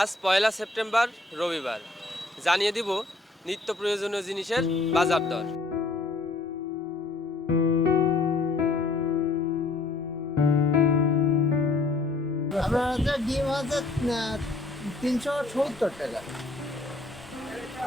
আজ পয়লা সেপ্টেম্বর, রবিবার। জানিয়ে দিব নিত্য প্রয়োজনীয় জিনিসের বাজার দর। আপনার হচ্ছে ডিম তিনশো সত্তর টাকা।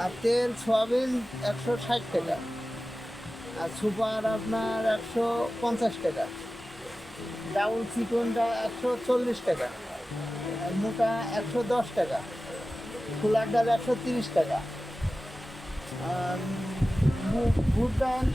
আর তেল, সয়াবিন একশো ষাট টাকা। আর সুপার আপনার একশো পঞ্চাশ টাকা। ডাউল চিকনটা একশো চল্লিশ টাকা। মোটা একশো দশ টাকা খোলার ডাল একশো তিরিশ টাকা। বুট ডাল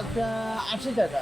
একটা আশি টাকা।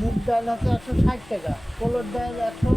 মুগ ডাল হচ্ছে একশো ষাট টাকা কোলর ডাল একশো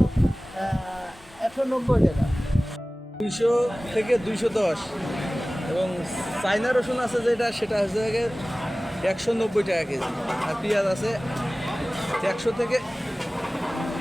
একশো নব্বই টাকা। দুইশো থেকে দুইশো দশ। এবং চাইনা রসুন আছে যেটা, সেটা হচ্ছে একশো নব্বই টাকা কেজি। আর পেঁয়াজ আছে একশো থেকে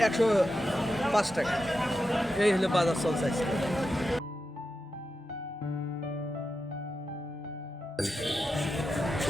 একশো পাঁচ টাকা। এই হলো বাজার চলছে।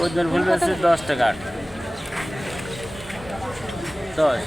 ওজন ফুল বেশি দশ টাকা দশ।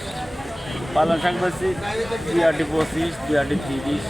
পালং শাক বেশি দুই আটি পঁচিশ দুই আটি তিরিশ।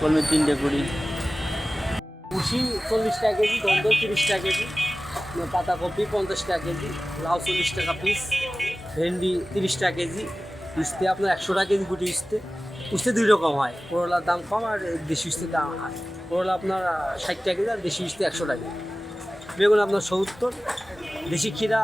কলমি তিনটে কুড়ি। উশি চল্লিশ টাকা কেজি গন্ধ তিরিশ টাকা কেজি পাতাকপি পঞ্চাশ টাকা কেজি লাউ চল্লিশ টাকা পিস ভেন্ডি তিরিশ টাকা কেজি উস্তে আপনার একশো টাকা কেজি গুটি উস্তে উস্তে দুই রকম হয়, করলার দাম কম আর দেশি উস্তে দাম হয় করলা আপনার ষাট টাকা কেজি আর দেশি উস্তে একশো টাকা কেজি। বেগুন আপনার সত্তর, দেশি ক্ষীরা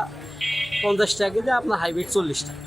পঞ্চাশ টাকা কেজি, আপনার হাইব্রিড চল্লিশ টাকা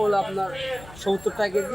ওল আপনার সত্তর টাকা কেজি।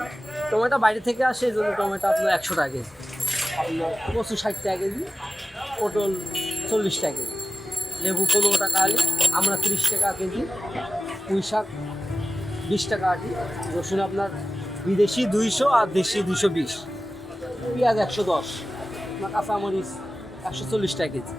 টমেটো বাইরে থেকে আসে, এই জন্য টমেটো আপনার একশো টাকা কেজি। আপনার কচু ষাট টাকা কেজি, পটল চল্লিশ টাকা কেজি। লেবু পনেরো টাকা আলু, আমরা তিরিশ টাকা কেজি। পুঁই শাক বিশ টাকা আটি, রসুন আপনার বিদেশি দুইশো আর দেশি দুইশো বিশ। পেঁয়াজ একশো দশ, আপনার কাঁচামরিচ একশো চল্লিশ টাকা কেজি।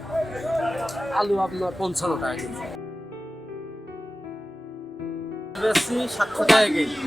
আলু আপনার পঞ্চান্ন টাকা কেজি। বেশি সাতশো টাকা কেজি।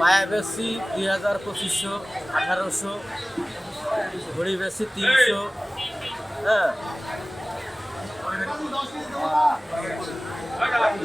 মায়া বেশি দুই হাজার পঁচিশশো, আঠারোশো, ঘড়ি বেশি তিনশো হ্যাঁ।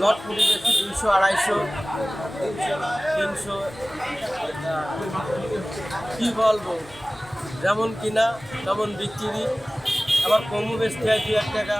লট পুরি বেশি দুইশো আড়াইশো তিনশো কী বলব? যেমন কিনা তেমন বিক্রি। আবার কমু বেশি হয় দু এক টাকা।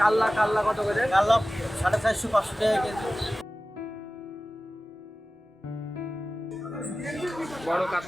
কাল্লা কাল্লা কত করে? কাল্লা সাড়ে চারশো পাঁচশো টাকা কেজি।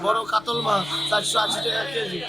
বড় কাতল মাছ চারশো আশি টাকা কেজি।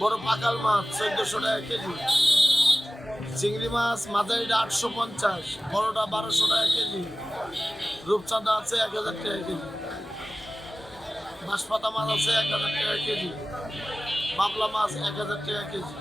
বড় পাকাল মাছ চোদ্দশো টাকা কেজি। চিংড়ি মাছ, মাঝারিটা আটশো পঞ্চাশ, বড়টা বারোশো টাকা কেজি। রূপচাঁদা আছে এক হাজার টাকা কেজি। বাঁশপাতা মাছ আছে এক হাজার টাকা কেজি। বাবলা মাছ এক হাজার টাকা কেজি।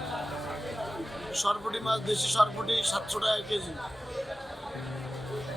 সরপুটি মাছ, দেশি সরপুটি সাতশো টাকা কেজি।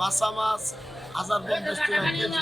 বাসা মাছ, হাজার পঞ্চাশ টাকা কেজি।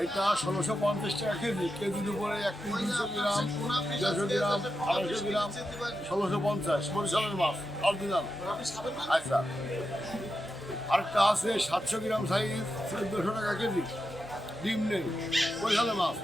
এইটা ষোলোশো পঞ্চাশ টাকা কেজি। কেজির উপরে এক কেজি দুশো গ্রাম, দেড়শো গ্রাম, আড়াইশো গ্রাম, ষোলোশো পঞ্চাশ। বরিশালের মাছ, অরিজিনাল। আচ্ছা। আরেকটা আছে সাতশো গ্রাম সাইজ, চোদ্দোশো টাকা কেজি। ডিম নেই। বরিশালের মাছ,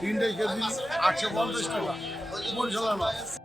তিনটে কেজি, আটশো পঞ্চাশ টাকা। বরিশালের মাছ।